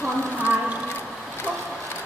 ของไทยทุก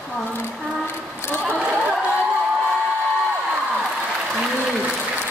ของไทยและของไทยนี่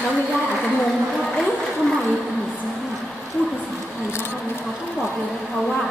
น้องมิย่าอาจจะงงว่าเอ๊ะทำไมคุณหมีซีเนี่ยพูดภาษาไทยได้นะคะต้องบอกเลยนะคะว่า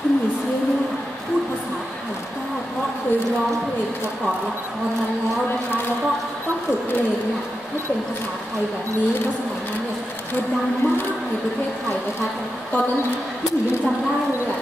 คุณหมีซีเนี่ยพูดภาษาไทยได้เพราะเคยร้องเพลงประกอบละครมาแล้วนะคะ แล้วก็ต้องฝึกเพลงเนี่ยให้เป็นภาษาไทยแบบนี้เพราะสมัยนั้นเนี่ยเธอดังมากในประเทศไทยนะคะ ตอนนั้นพี่หมียังจำได้เลยอะ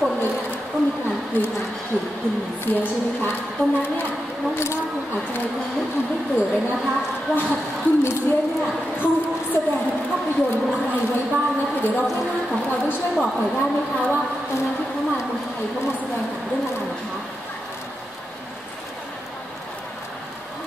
คนเลยเนี่ยก็มีการคุยกันถึงคุณหมีเซียใช่ไหมคะตรงนั้นเนี่ยน้องมิย่าคงอาจจะยังไม่ทันได้เกิดเลยนะคะว่าคุณหมีเซียเนี่ยเขาแสดงภาพยนตร์อะไรไว้บ้างนะคะเดี๋ยวเราที่หน้าของเราได้ช่วยบอกหน่อยได้ไหมคะว่าตอนนั้นที่เขามาเมืองไทยเขามาแสดงหนังเรื่องอะไรคะ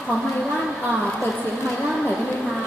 ขอไมค์ล่างอ่าเปิดเสียงไมค์ล่างหน่อยได้ไหมคะ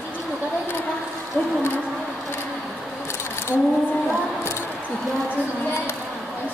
จริงๆหนูก็ได้ดูนะได้ยินไชื่อเล่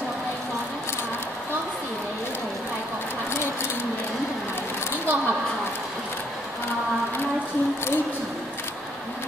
ชอในซ้อนนะคะกล้องสีในหน่วยไทยกองทัพแม่จีนเน้นถึงไหนยิ่งกองหับอะ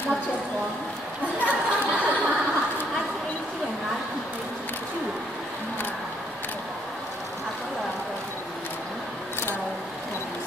1980รับเชิญฟ้อง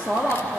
所。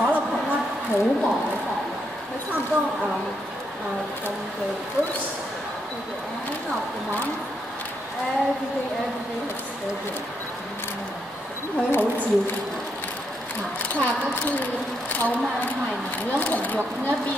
所乐号咧好忙嘅房，佢差唔多诶诶from the first to the end of the month every day every day has schedule，咁佢好照顾ค่ะ ค่ะก็คือเขามาถ่ายหนังเรื่องหงส์หยกเมื่อปี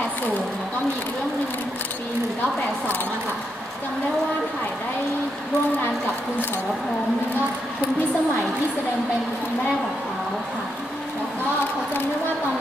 1980 แล้วก็มีอีกเรื่องหนึ่งปี 1982อะค่ะจำได้ว่าถ่ายได้ร่วมงานกับคุณสรพงษ์แล้วก็คุณพี่สมัยที่แสดงเป็นคุณแม่ของเขาค่ะ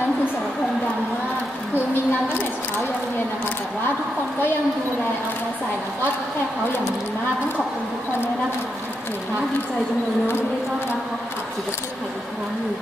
นั้นคุณสรพงษ์ดังมากคือมีงานตั้งแต่เช้ายันเย็นนะคะแต่ว่าทุกคนก็ยังดูแลเอาใจใส่แล้วก็แค่เขาอย่างดีมากต้องขอบคุณทุกคนด้วยนะคะโอ้น่าดีใจจังเลยเนาะที่ได้ต้อนรับเขากลับสู่ประเทศไทยอีกครั้งหนึ่ง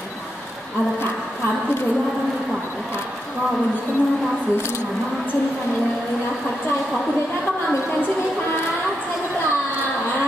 นะคะเอาละค่ะถามคุณยาย่าต้องดีกว่านะคะก็วันนี้ก็น่ารักสวยสง่ามากเช่นกันเลยนะขวัญใจของคุณยาย่าก็มาเหมือนกันใช่ไหมคะใช่หรือเปล่าอ่า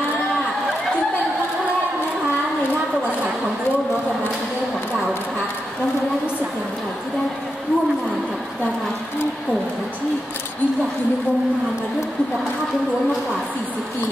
จึงเป็นครั้งแรกนะคะในหน้า ประวัติศาสตร์ของโลกโลกของเราประเทศของเรานะคะน้องยาย่ารู้สึกอย่างไรที่ได้ร่วมงานกับดาราผู้โก่งและที่ยืนหยัดอยู่ในวงการมาด้วยคุณภาพล้วนๆมากว่า 40 ปี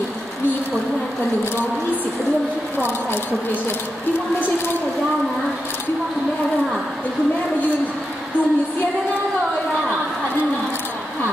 มีผลงานกว่า 120 เรื่องที่ครองใจคนเอเชียพี่ว่าไม่ใช่แค่ยาย่านะ พี่ว่าคุณแม่ด้วยค่ะเป็นคุณแม่มายืนดูมิวเซียมแน่ๆเลยอะค่ะที่นี่ค่ะ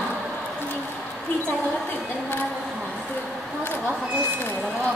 ดีใจแล้วก็ตื่นเต้นมากเลยค่ะคือนอกจากว่าเขาจะสวยแล้วก็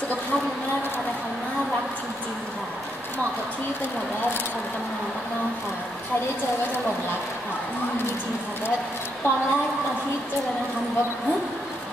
สุขภาพดีมากนะคะแต่เขาน่ารักจริงๆค่ะ เหมาะกับที่เป็นแบบว่าคนตำนานมากๆค่ะ ใครได้เจอก็จะหลงรักค่ะจริงๆค่ะแต่ตอนแรกตอนที่เจอนะคะแบบเฮ้ย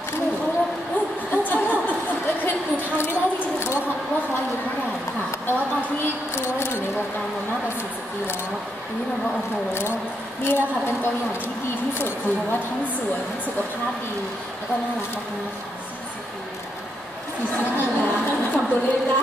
ทำไมเขาแบบเฮ้ยใช่ค่ะแล้วคือหนูทายไม่ได้จริงๆค่ะว่าเขาว่าเขาอายุเท่าไหร่ค่ะแต่ว่าตอนที่รู้ว่าอยู่ในวงการมามากกว่า40ปีแล้วอันนี้มันว่าโอ้โหนี่แหละค่ะเป็นตัวอย่างที่ดีที่สุดค่ะเพราะว่าทั้งสวยทั้งสุขภาพดีแล้วก็น่ารักมากๆค่ะ40ปี ตัวเลขได้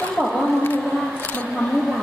ต้องบอกว่ามันว่ามันทำให้เรา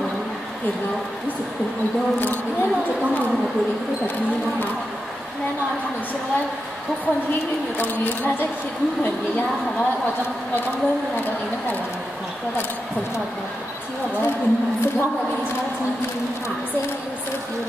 เห็นแล้วรู้สึกเป็นไอดอลเนาะในการที่จะต้องดูแลตัวเองให้แบบนี้นะคะแน่นอนค่ะหนูเชื่อว่าทุกคนที่อยู่ตรงนี้น่าจะคิดเหมือนยาย่าค่ะว่าเราจะเราต้องเริ่มดูแลตัวเองตั้งแต่วันนี้ ค่ะเพื่อแบบผลตอบรับที่แบบว่าสุขภาพเราดีใช่ไหม จริงค่ะ เซ็งเซ็งยู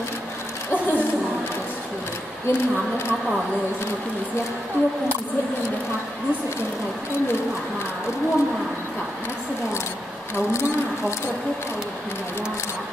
เรียนถามนะคะต่อเลยสำหรับคุณมิเซียตัวคุณมิเซียเองนะคะรู้สึกยังไงที่ได้มีโอกาสมาร่วมงานกับนักแสดงแถวหน้าของประเทศไทยอย่างคุณยาย่าคะ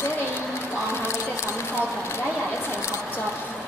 即系你讲下你嘅感受同一日一齐合作，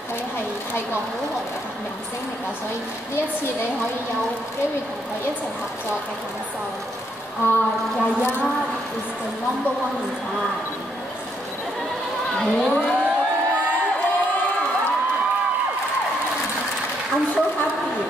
佢系系个好红嘅明星嚟㗎，所以呢一次你可以有机会同佢一齐合作嘅感受。 啊呀呀 is the number one time i'm so happy.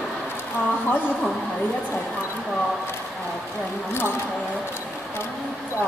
啊可以同佢一齐拍呢个诶人咁乐佢咁诶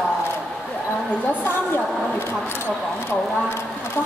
诶嚟咗三日我哋拍呢个广告啦。拍得好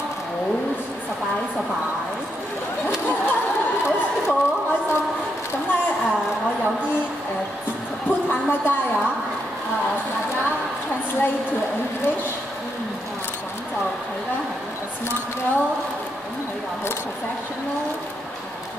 失败失败好舒服好开心。咁咧诶我有啲诶潘坦乜街啊。大家 translate to English。嗯，啊，咁就佢咧係一个 smart girl，咁佢又好 professional，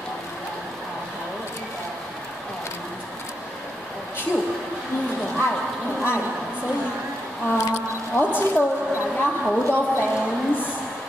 誒誒好呢诶誒 cute，嗯，可愛可愛。所以啊、我知道大家好多 fans，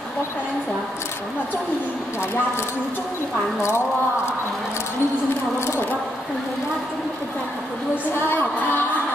好多 fans 啊，咁啊中意大家，就算中意埋我喎，你先睇我都度啦，佢大家，中意佢扮，佢都會識啦，好啦。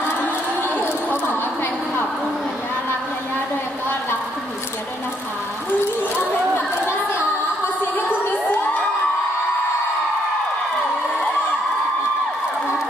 เขาบอกว่าแฟนคลับยาย่ารักยาย่าด้วยก็รักคุณหนูเชียร์ด้วยนะคะอุ้ยเอาเป็นแบบเป็นนักเสียขอเสียงให้คุณมิเซียรัก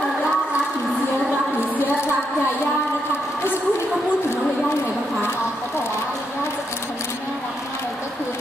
ยาย่ารักหมีเซียรักหมีเซียรักยาย่านะคะเมื่อสักครู่นี้เขาพูดถึงน้องยาย่ายังไงบ้างคะอ๋อเขาบอกว่ายาย่าจะเป็นคนที่น่ารักมากเลยก็คือ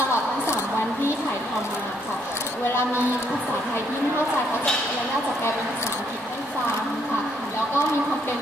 ตลอดทั้งสามวันที่ถ่ายทำมาค่ะเวลามีภาษาไทยที่ไม่เข้าใจเขาจะยาย่าจะแปลเป็นภาษาอังกฤษให้ฟังค่ะแล้วก็มีความเป็น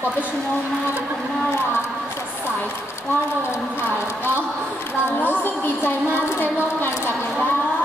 professional มากเป็นคนน่ารักสดใสร่าเริงค่ะแล้วก็เรารู้สึกดีใจมากที่ได้ร่วมงานกับยาย่าค่ะ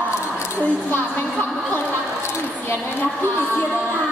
ฝากแฟนคลับทุกคนรักพี่เสียด้วยนะพี่หมีเซียด้วยนะ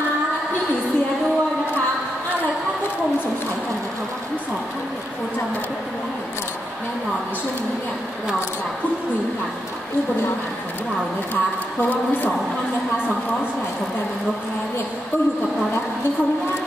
พี่หมีเซียด้วยนะคะอะไรท่านก็คงสงสัยกันนะคะว่าทั้งสองท่านเนี่ยโคจรมาพูดกันได้อย่างไรแน่นอนในช่วงนี้เนี่ยเราจะพูดคุยกันผู้บริหารของเรานะคะ เพราะว่าทั้งสองท่านนะคะสองร้อยใหญ่ของการเป็นกแร้เนี่ยก็อยู่กับเราแล้วดิฉันขออนุญาต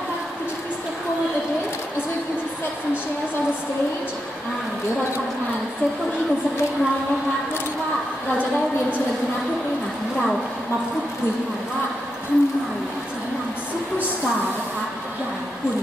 as we put set some chairs on the stage อ่าเดี๋ยวเราทำงานเซตเก้าอี้กันสักเล็กน้อยนะคะเพื่อที่ว่าเราจะได้เรียนเชิญคณะผู้บริหารของเรามาพูดคุยกันว่าทำไมถึงนำซูเปอร์สตาร์นะคะอย่างคุณ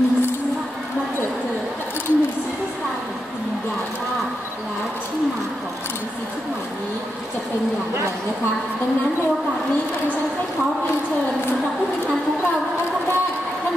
มีเสื้อมาเจอเจอกับอีกหนึ่งซูเปอร์สตาร์อย่างคุณยาย่าแล้วที่มาของ TVC ชุดใหม่นี้จะเป็นอย่างไรนะคะ ดังนั้นในโอกาสนี้ดิฉันให้ขอเรียนเชิญสำหรับผู้บริหารของเราท่านแรกท่านด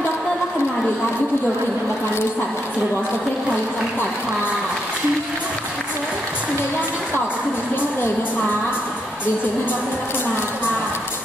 ดรลัคนาเดชายุทธโยธินกรรมการบริษัทซิลวอสประเทศไทยจำกัดค่ะคุณยาย่าตอบคุณเที่ยงเลยนะคะเรียนเชิญท่านดรลัคนาค่ะ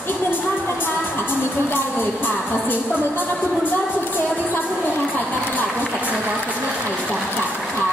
อีกหนึ่งท่านนะคะหาท่านนี้ไม่ได้เลยค่ะขอเสียงปรบมือต้อนรับคุณบุญเลิศสุขเซลวิทย์ผู้บริหารฝ่ายการตลาดบริษัทซิลวอสประเทศไทยจำกัดนะคะ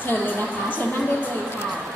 เชิญเลยนะคะเชิญนั่งได้เลยค่ะ